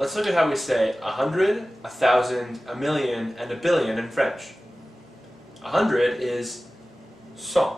let's look at how we say a hundred, a thousand, a million, and a billion in French. A hundred is cent.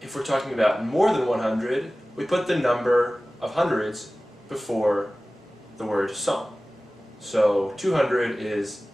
If we're talking about more than 100, we put the number of hundreds before the word cent. So 200 is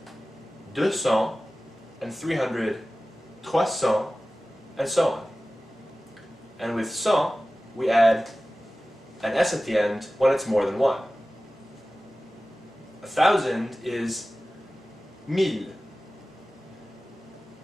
deux cents, and 300, trois cents, and so on. And with cent, we add an s at the end when it's more than one. A thousand is mille.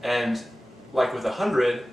And like with a hundred,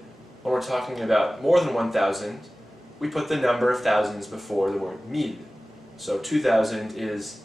when we're talking about more than 1,000, we put the number of thousands before the word mille. So 2,000 is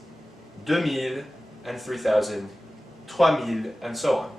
deux mille, and 3,000, trois mille, and so on.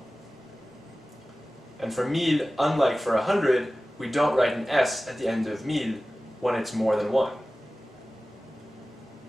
And for mille, unlike for a hundred, we don't write an s at the end of mille when it's more than one.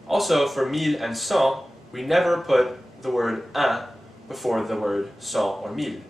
Also, for mille and cent, we never put the word un before the word cent or mille.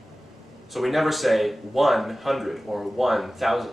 So we never say 100 or 1,000.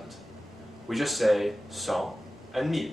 We just say cent and mille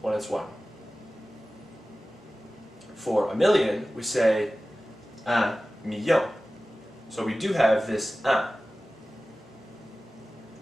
when it's one. For a million, we say un million. So we do have this un.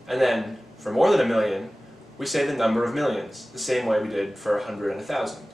And then, for more than a million, we say the number of millions, the same way we did for a hundred and a thousand.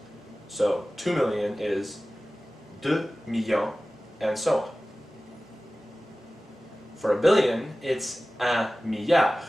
So 2 million is deux millions, and so on. For a billion, it's un milliard.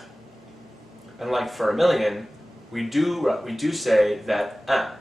And like for a million, we do, we do say that un.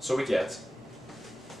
So we get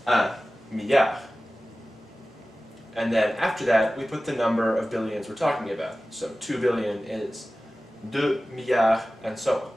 un milliard. And then after that, we put the number of billions we're talking about. So 2 billion is 2 milliards, and so on.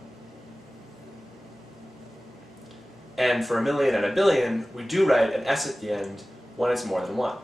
And for a million and a billion, we do write an s at the end when it's more than one.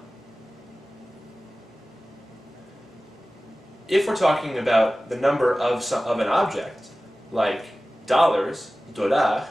If we're talking about the number of, some, of an object, like dollars, dollar,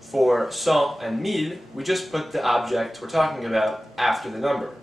for cent and mille, we just put the object we're talking about after the number.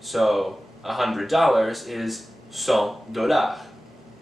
So $100 is cent dollars,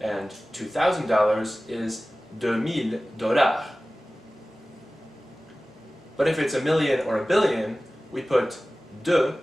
and $2,000 is deux mille dollars. But if it's a million or a billion, we put de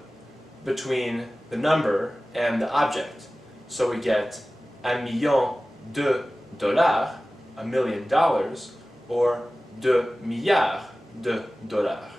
between the number and the object. So we get un million de dollars, a million dollars, or deux milliards de dollars,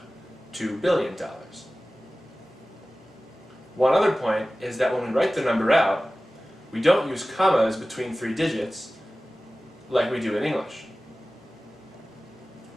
two billion dollars. One other point is that when we write the number out, we don't use commas between three digits like we do in English.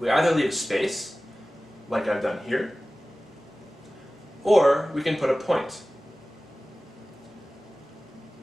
We either leave space, like I've done here, or we can put a point.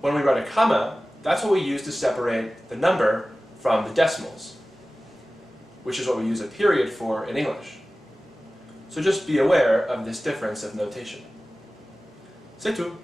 When we write a comma, that's what we use to separate the number from the decimals, which is what we use a period for in English. So just be aware of this difference of notation. C'est tout.